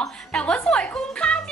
นาะแต่ว่าสวยคุ้มค่าจ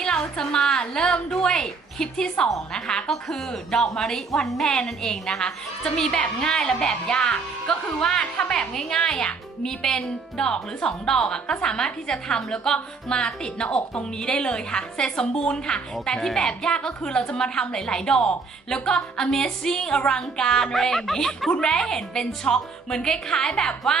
จะมาเริ่มด้วยคลิปที่ 2 นะคะ ก็คือดอกมะลิวันแม่นั่นเองนะคะ จะมีแบบง่ายและแบบยาก ก็คือว่าถ้าแบบง่ายๆอะมีเป็นดอกหรือ 2 ดอกอะก็สามารถที่จะทำแล้วก็มาติดหน้าอกตรงนี้ได้เลยค่ะ เสร็จสมบูรณ์ค่ะโอเคแต่ที่แบบยากก็คือเราจะมาทำหลาย ๆ ดอก แล้วก็ amazing อลังการอะไรอย่างนี้ คุณแม่เห็นเป็นช็อกเหมือนคล้าย ๆ แบบว่า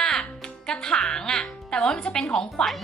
กระถางอะแต่ว่ามันจะเป็นของขวัญ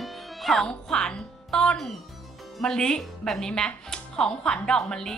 ของขวัญต้น มะลิแบบนี้ไหมของขวัญดอกมะลิ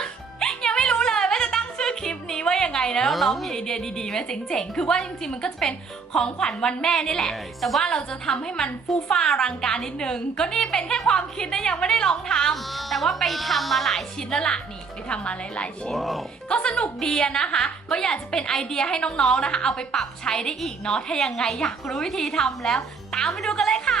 ยังไม่รู้เลยว่าจะตั้งชื่อคลิปนี้ว่ายังไงนะอ๋อน้องมีไอเดียดีๆไหมเจ๋งๆ คือว่าจริงๆมันก็จะเป็นของขวัญวันแม่นี่แหละ Yes แต่ว่าเราจะทำให้มันฟู่ฟ้าอลังการนิดนึง ก็นี่เป็นแค่ความคิดนะยังไม่ได้ลองทำแต่ว่าไปทำมาหลายชิ้นแล้วล่ะนี่ไปทำมาหลายๆชิ้น Wow. ก็สนุกดีอะนะคะ ก็อยากจะเป็นไอเดียให้น้องๆนะคะ เอาไปปรับใช้ได้อีกเนาะ ถ้ายังไงอยากรู้วิธีทำแล้ว ตามไปดูกันเลยค่ะ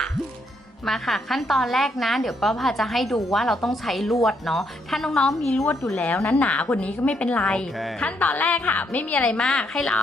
มาค่ะขั้นตอนแรกนะ เดี๋ยวป้าพาจะให้ดูว่าเราต้องใช้ลวดเนาะถ้าน้องๆมีลวดอยู่แล้วนะหนากว่านี้ก็ไม่เป็นไรโอเคขั้นตอนแรกค่ะ ไม่มีอะไรมากให้เรา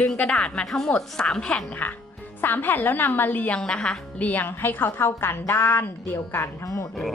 ดึงกระดาษมาทั้งหมด 3 แผ่นค่ะ 3 แผ่นแล้วนำมาเรียงนะคะ เรียงให้เขาเท่ากันด้านเดียวกันทั้งหมดเลย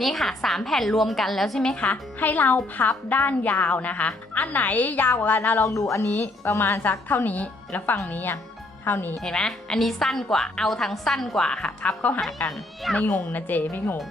นี่ค่ะ 3 แผ่นรวมกันแล้วใช่ไหมคะ ให้เราพับด้านยาวนะคะ อันไหนยาวกว่ากันนะลองดูอันนี้ประมาณสักเท่านี้แล้วฝั่งนี้อะเท่านี้เห็นไหมอันนี้สั้นกว่าเอาทางสั้นกว่าค่ะ พับเข้าหากันไม่งงนะเจไม่งง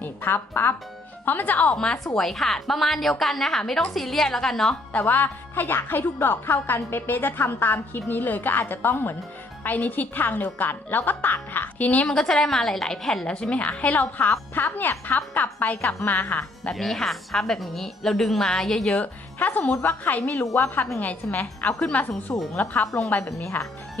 นี่พับปั๊บเพราะมันจะออกมาสวยค่ะ ประมาณเดียวกันนะคะ ไม่ต้องซีเรียสแล้วกันเนาะแต่ว่าถ้าอยากให้ทุกดอกเท่ากันเป๊ะๆจะทำตามคลิปนี้เลยก็อาจจะต้องเหมือน ไปในทิศทางเดียวกัน แล้วก็ตัดค่ะ ทีนี้มันก็จะได้มาหลาย ๆ แผ่นแล้วใช่ไหมคะให้เราพับพับเนี่ยพับกลับไปกลับมาค่ะ แบบนี้ค่ะ Yes พับแบบนี้เราดึงมาเยอะๆ ถ้าสมมุติว่าใครไม่รู้ว่าพับยังไงใช่ไหมเอาขึ้นมาสูงๆแล้วพับลงไปแบบนี้ค่ะ จ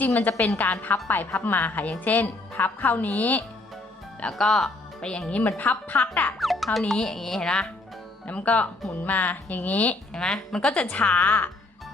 ริงๆมันจะเป็นการพับไปพับมาค่ะ อย่างเช่น พับเข้านี้ แล้วก็ไปอย่างนี้เหมือนพับพัดอะเท่านี้อย่างนี้เห็นไหมแล้วมันก็หมุนมาอย่างนี้เห็นไหมมันก็จะช้า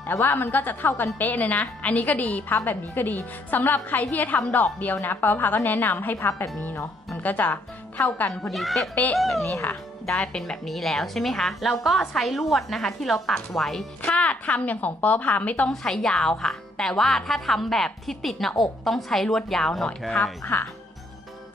แต่ว่ามันก็จะเท่ากันเป๊ะเลยนะ อันนี้ก็ดีพับแบบนี้ก็ดีสำหรับใครที่จะทำดอกเดียวนะป้าพาก็แนะนำให้พับแบบนี้เนาะมันก็จะเท่ากันพอดีเป๊ะๆแบบนี้ค่ะ ได้เป็นแบบนี้แล้วใช่ไหมคะเราก็ใช้ลวดนะคะที่เราตัดไว้ ถ้าทำอย่างของป้าพาไม่ต้องใช้ยาวค่ะ แต่ว่าถ้าทำแบบที่ติดหน้าอกต้องใช้ลวดยาวหน่อยโอเคพับค่ะ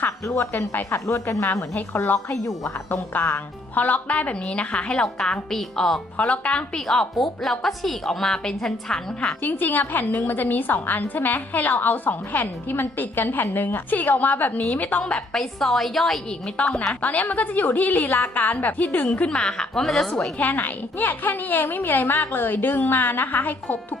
ขัดลวดกันไปขัดลวดกันมาเหมือนให้เขาล็อกให้อยู่อะค่ะ ตรงกลาง พอล็อกได้แบบนี้นะคะ ให้เรากางปีกออก พอเรากางปีกออกปุ๊บเราก็ฉีกออกมาเป็นชั้นๆค่ะ จริงๆอะแผ่นหนึ่งมันจะมี 2 อันใช่ไหมให้เราเอา 2 แผ่นที่มันติดกันแผ่นหนึ่งอะฉีกออกมาแบบนี้ไม่ต้องแบบไปซอยย่อยอีกไม่ต้องนะ ตอนนี้มันก็จะอยู่ที่ลีลาการแบบที่ดึงขึ้นมาค่ะ ว่ามันจะสวยแค่ไหน เนี่ยแค่นี้เองไม่มีอะไรมากเลย ดึงมานะคะ ให้ครบทุก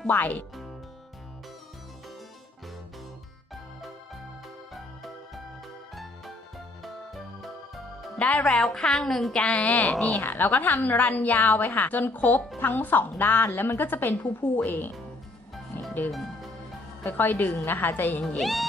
ใบ ได้แล้วข้างหนึ่งแกว้าวนี่ค่ะ เราก็ทำรันยาวไปค่ะ จนครบทั้งสองด้านแล้วมันก็จะเป็นผู้ๆเองนี่ดึง ค่อยๆดึงนะคะใจเย็นๆ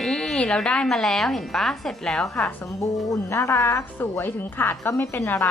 นี่เราได้มาแล้วเห็นปะเสร็จแล้วค่ะ สมบูรณ์น่ารักสวยถึงขาดก็ไม่เป็นอะไร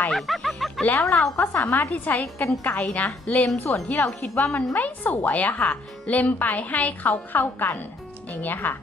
แล้วเราก็สามารถที่ใช้กันไกรนะ เล็มส่วนที่เราคิดว่ามันไม่สวยอะค่ะ เล็มไปให้เขาเข้ากันอย่างเงี้ยค่ะ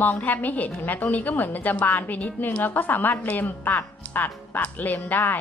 มองแทบไม่เห็นเห็นไหมตรงนี้ก็เหมือนมันจะบานไปนิดนึง แล้วก็สามารถเล็มตัดตัดตัดเล็มได้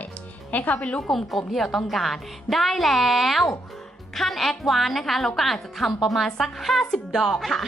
ให้เขาเป็นลูกกลมๆที่เราต้องการ ได้แล้วขั้นแอควานนะคะ เราก็อาจจะทำประมาณสัก 50 ดอกค่ะ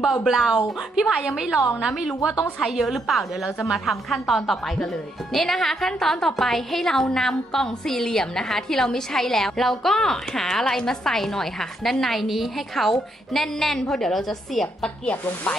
เบาๆ พี่พายยังไม่ลองนะ ไม่รู้ว่าต้องใช้เยอะหรือเปล่า เดี๋ยวเราจะมาทำขั้นตอนต่อไปกันเลย นี่นะคะ ขั้นตอนต่อไปให้เรานำกล่องสี่เหลี่ยมนะคะ ที่เราไม่ใช้แล้ว เราก็หาอะไรมาใส่หน่อยค่ะ ด้านในนี้ให้เขาแน่นๆ เพราะเดี๋ยวเราจะเสียบตะเกียบลงไป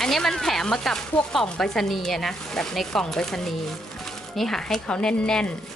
อันนี้มันแถมมากับพวกกล่องไปรษณีย์นะ แบบในกล่องไปรษณีย์นี่ค่ะ ให้เขาแน่นๆ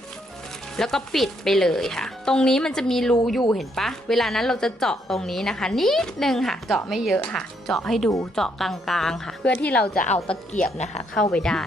แล้วก็ปิดไปเลยค่ะ ตรงนี้มันจะมีรูอยู่เห็นปะ เวลานั้นเราจะเจาะตรงนี้นะคะ นิดนึงค่ะ เจาะไม่เยอะค่ะ เจาะให้ดูเจาะกลางๆค่ะ เพื่อที่เราจะเอาตะเกียบนะคะ เข้าไปได้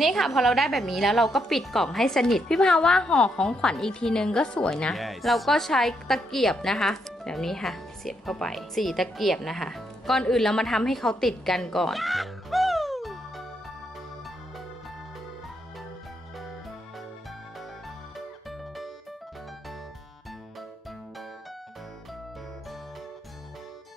นี่ค่ะพอเราได้แบบนี้แล้วเราก็ปิดกล่องให้สนิท พี่พาว่าห่อของขวัญอีกทีนึงก็สวยนะ Yes เราก็ใช้ตะเกียบนะคะ แบบนี้ค่ะ เสียบเข้าไปสี่ตะเกียบนะคะ ก่อนอื่นเรามาทำให้เขาติดกันก่อนน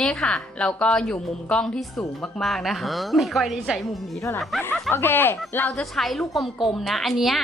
นี่ค่ะ เราก็อยู่มุมกล้องที่สูงมากๆนะคะ ไม่ค่อยได้ใช้มุมนี้เท่าไหร่ โอเค เราจะใช้ลูกกลมๆนะ อันเนี้ย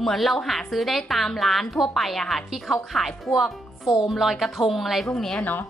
เหมือนเราหาซื้อได้ตามร้านทั่วไปอะค่ะ ที่เขาขายพวกโฟมลอยกระทงอะไรพวกเนี้ยเนาะ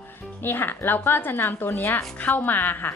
นี่ค่ะ เราก็จะนำตัวเนี้ยเข้ามาค่ะ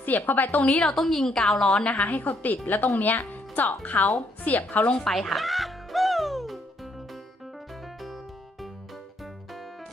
เสียบเข้าไปตรงนี้เราต้องยิงกาวร้อนนะคะ ให้เขาติด แล้วตรงเนี้ยเจาะเขาเสียบเขาลงไปค่ะ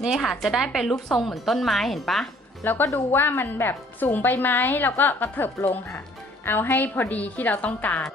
นี่ค่ะ จะได้เป็นรูปทรงเหมือนต้นไม้เห็นปะ แล้วก็ดูว่ามันแบบสูงไปไหมเราก็กระเถิบลงค่ะ เอาให้พอดีที่เราต้องการ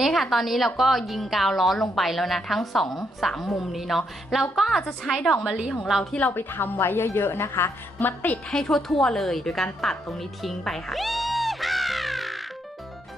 นี่ค่ะ ตอนนี้เราก็ยิงกาวร้อนลงไปแล้วนะ ทั้งสองสามมุมนี้เนาะเราก็จะใช้ดอกมะลิของเราที่เราไปทำไว้เยอะๆนะคะ มาติดให้ทั่วๆเลย โดยการตัดตรงนี้ทิ้งไปค่ะ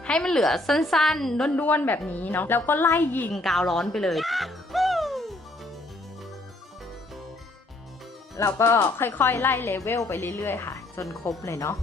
ให้มันเหลือสั้นๆด้วนๆแบบนี้เนาะแล้วก็ไล่ยิงกาวร้อนไปเลย เราก็ค่อยๆ ไล่เลเวลไปเรื่อยๆ ค่ะ จนครบเลยเนาะ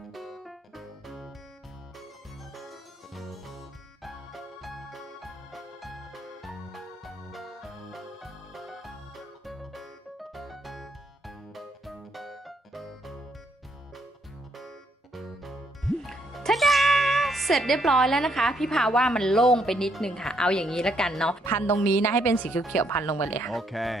เสร็จเรียบร้อยแล้วนะคะ พี่พาว่ามันโล่งไปนิดนึงค่ะ เอาอย่างนี้แล้วกันเนาะพันตรงนี้นะให้เป็นสีเขียวๆพันลงไปเลยค่ะ Okay.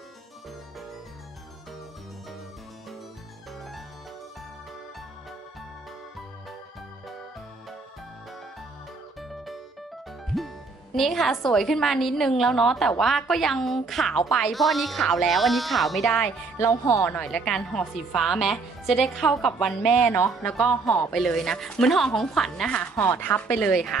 นี่ค่ะสวยขึ้นมานิดนึงแล้วเนาะแต่ว่าก็ยังขาวไป เพราะอันนี้ขาวแล้วอันนี้ขาวไม่ได้ เราห่อหน่อยละกันห่อสีฟ้าไหมจะได้เข้ากับวันแม่เนาะแล้วก็ห่อไปเลยนะเหมือนห่อของขวัญนะคะห่อทับไปเลยค่ะ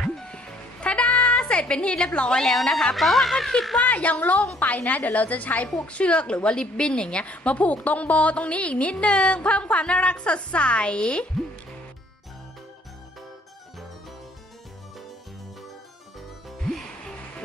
ทาดาเสร็จเป็นที่เรียบร้อยแล้วนะคะ เพราะว่าถ้าคิดว่ายังโล่งไปนะ เดี๋ยวเราจะใช้พวกเชือกหรือว่าริบบิ้นอย่างเงี้ยมาผูกตรงโบตรงนี้อีกนิดนึง เพิ่มความน่ารักสดใส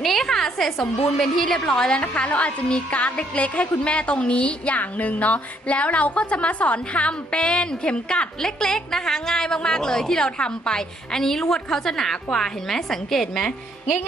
นี่ค่ะเสร็จสมบูรณ์เป็นที่เรียบร้อยแล้วนะคะเราอาจจะมีการ์ดเล็ก ๆ ให้คุณแม่ตรงนี้อย่างหนึ่งเนาะแล้วเราก็จะมาสอนทำเป็นเข็มกัดเล็ก ๆนะคะ ง่ายมากๆเลยว้าวที่เราทำไป อันนี้ลวดเขาจะหนากว่าเห็นไหมสังเกตไหม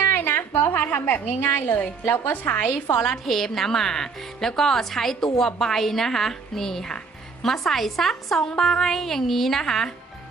ง่าย ๆ นะป้าพาทำแบบง่าย ๆเลย แล้วก็ใช้ฟอร์เทปนะมา แล้วก็ใช้ตัวใบนะคะ นี่ค่ะ มาใส่สักสองใบอย่างนี้นะคะ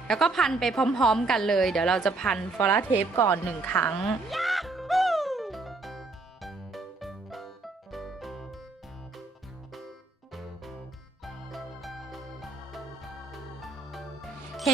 แล้วก็พันไปพร้อม ๆ กันเลย เดี๋ยวเราจะพันฟอร์เทปก่อนหนึ่งครั้งเ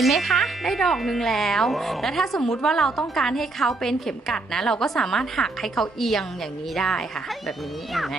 ห็นไหมคะ ได้ดอกหนึ่งแล้วว้าวแล้วถ้าสมมุติว่าเราต้องการให้เขาเป็นเข็มกัดนะ เราก็สามารถหักให้เขาเอียงอย่างนี้ได้ค่ะ แบบนี้เห็นไหม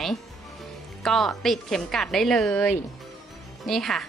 ก็ติดเข็มกัดได้เลย นี่ค่ะ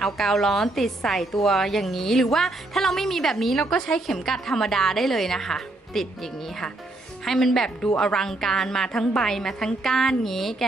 เอากาวร้อนติดใส่ตัวอย่างนี้ หรือว่าถ้าเราไม่มีแบบนี้เราก็ใช้เข็มกัดธรรมดาได้เลยนะคะ ติดอย่างนี้ค่ะ ให้มันแบบดูอลังการมาทั้งใบมาทั้งก้านงี้แก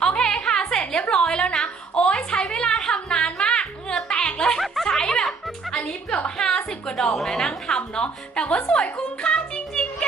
โอเคค่ะ เสร็จเรียบร้อยแล้วนะ โอ้ยใช้เวลาทำนานมาก เหงื่อแตกเลย ใช้แบบ อันนี้เกือบ 50 กว่าดอกเลยนั่งทำเนาะแต่ว่าสวยคุ้มค่าจริง ๆ แก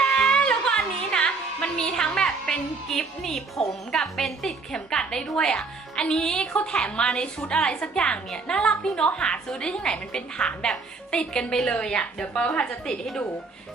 แล้วก็อันนี้นะ มันมีทั้งแบบเป็นกิฟต์หนีบผมกับเป็นติดเข็มกัดได้ด้วยอะ อันนี้เขาแถมมาในชุดอะไรสักอย่างเนี่ยน่ารักดีเนาะหาซื้อได้ที่ไหนมันเป็นฐานแบบติดกันไปเลยอะ่ะ เดี๋ยวเป้าพาจะติดให้ดู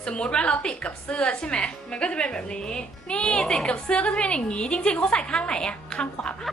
สมมุติว่าเราติดกับเสื้อใช่ไหมมันก็จะเป็นแบบนี้ นี่ติดกับเสื้อก็จะเป็นอย่างนี้ จริง ๆเขาใส่ข้างไหนอะข้างขวาปะ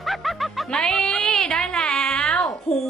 นี่ได้แล้วหู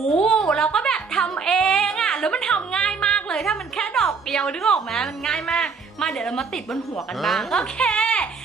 เราก็แบบทำเองอะแล้วมันทำง่ายมากเลยถ้ามันแค่ดอกเดียวนึกออกไหมมันง่ายมาก มาเดี๋ยวเรามาติดบนหัวกันบ้างโอเค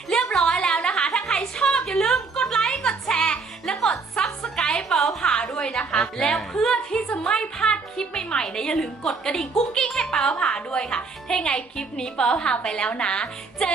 เรียบร้อยแล้วนะคะ ถ้าใครชอบอย่าลืมกดไลค์กดแชร์ และกด subscribe เปาผาด้วยนะคะโอเคแล้วเพื่อที่จะไม่พลาดคลิปใหม่ๆนะอย่าลืมกดกระดิ่งกุ้งกิ้งให้เปาผาด้วยค่ะถ้ายังไงคลิปนี้เปาผาไปแล้วนะ เจอ